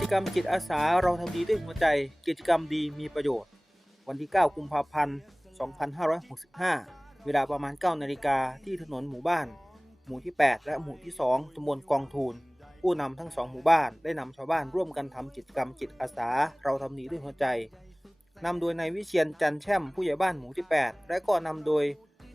จกรรมจิตอาสาเราทำดีด้วยหัวใจ กิจกรรมดีมีประโยชน์ วันที่ 9 กุมภาพันธ์ 2565 เวลาประมาณ 9 นาฬิกาที่ถนนหมู่บ้าน หมู่ที่ 8 และหมู่ที่ 2ตำบลกองทูลผู้นำทั้งสองหมู่บ้านได้นำชาวบ้านร่วมกันทำกิจกรรมจิตอาสาเราทำดีด้วยหัวใจนำโดยนายวิเชียนจันแช่มผู้ใหญ่บ้านหมู่ที่ 8 และก็นำโดย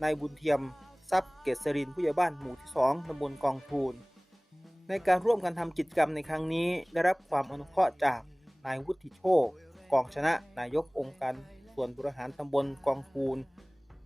นายบุญเทียมทรัพย์เกษรินผู้ใหญ่บ้านหมู่ที่ 2ตำบลกองทูล ในการร่วมกันทำกิจกรรมในครั้งนี้ ได้รับความอนุเคราะห์จากนายวุฒิโชค กองชนะ นายกองค์การส่วนบริหารตำบลกองทูล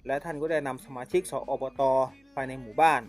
และท่านก็ได้นำสมาชิกสอบตภายในหมู่บ้าน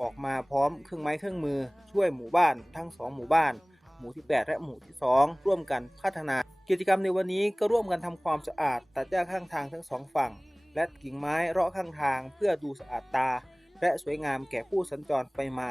ออกมาพร้อมเครื่องไม้เครื่องมือ ช่วยหมู่บ้านทั้งสองหมู่บ้าน หมู่ที่ 8 และหมู่ที่ 2 ร่วมกันพัฒนา กิจกรรมในวันนี้ก็ร่วมกันทำความสะอาด ตัดหญ้าข้างทางทั้งสองฝั่ง และกิ่งไม้เลาะข้างทางเพื่อดูสะอาดตา และสวยงามแก่ผู้สัญจรไปมา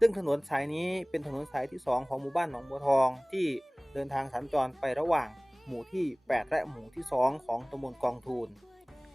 ซึ่งถนนสายนี้เป็นถนนสายที่ 2 ของหมู่บ้านหนองบัวทอง ที่เดินทางสัญจรไประหว่างหมู่ที่ 8 และหมู่ที่ 2 ของตำบลกองทูล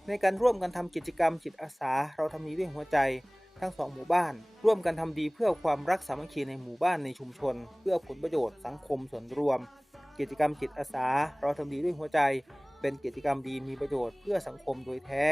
ในการร่วมกันทำกิจกรรมจิตอาสาเราทำดีด้วยหัวใจทั้งสองหมู่บ้าน ร่วมกันทำดีเพื่อความรักสามัคคีในหมู่บ้านในชุมชน เพื่อผลประโยชน์สังคมส่วนรวม กิจกรรมจิตอาสา เราทำดีด้วยหัวใจ เป็นกิจกรรมดีมีประโยชน์เพื่อสังคมโดยแท้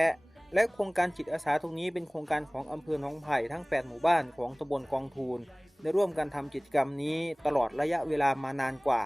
และโครงการจิตอาสาตรงนี้เป็นโครงการของอำเภอหนองไผ่ทั้ง 8 หมู่บ้านของตำบลกองทูลได้ร่วมกันทำกิจกรรมนี้ตลอดระยะเวลามานานกว่า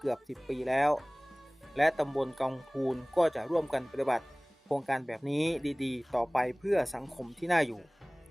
เกือบ 10 ปีแล้ว และตำบลกองทูลก็จะร่วมกันปฏิบัติ โครงการแบบนี้ดีๆ ต่อไปเพื่อสังคมที่น่าอยู่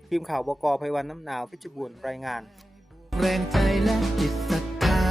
ทีมข่าวบกไพวันน้ำหนาวเพชรบูรณ์รายงาน แรงใจและจิตศรัทธา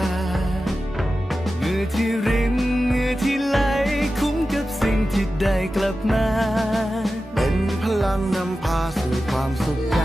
เงื่อที่ริมเงื่อที่ไหลคุ้มกับสิ่งที่ได้กลับมา นพลังนำพาสู่ความสุข